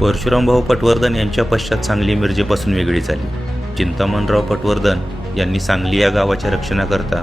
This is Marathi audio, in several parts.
परशुरामभाऊ पटवर्धन यांच्या पश्चात सांगली मिरजेपासून वेगळी झाली. चिंतामणराव पटवर्धन यांनी सांगली या गावाच्या रक्षणाकरता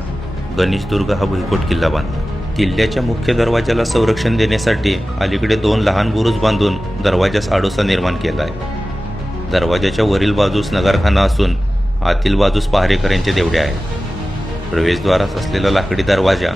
गणेशदुर्ग हा भुईकोट किल्ला बांधला. किल्ल्याच्या मुख्य दरवाजाला संरक्षण देण्यासाठी अलीकडे दोन लहान बुरुज बांधून दरवाजास आडोसा निर्माण केला आहे. दरवाजाच्या वरील बाजूस नगारखाना असून आतील बाजूस पहारेकऱ्यांचे देवडे आहेत. प्रवेशद्वारात असलेला लाकडी दरवाजा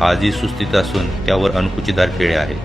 आजही सुस्थित असून त्यावर अणकुचीदार केळे आहेत.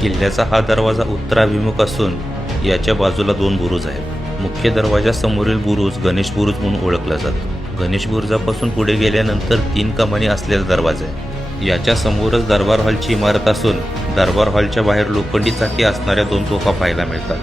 किल्ल्याचा हा दरवाजा उत्तराभिमुख असून याच्या बाजूला दोन बुरुज आहेत. मुख्य दरवाजासमोरील बुरुज गणेश बुरुज म्हणून ओळखला जातो. गणेश बुरुजापासून पुढे गेल्यानंतर तीन कमानी असलेला दरवाजा आहे. याच्या समोरच दरबार हॉलची इमारत असून दरबार हॉलच्या बाहेर लोखंडी चाकी असणाऱ्या दोन तोफा पाहायला मिळतात.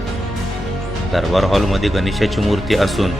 दरबार हॉलमध्ये गणेशाची मूर्ती असून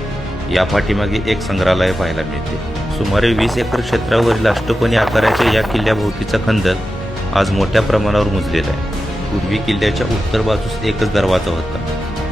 या पाठीमागे एक संग्रहालय पाहायला मिळते. सुमारे वीस एकर क्षेत्रावरील अष्टकोनी आकाराच्या या किल्ल्याभोवतीचा खंदक आज मोठ्या प्रमाणावर मुजलेला आहे. पूर्वी किल्ल्याच्या उत्तर बाजूस एकच दरवाजा होता.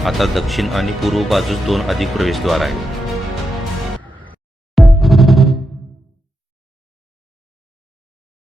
आता दक्षिण आणि पूर्व बाजूस दोन अधिक प्रवेशद्वार आहेत.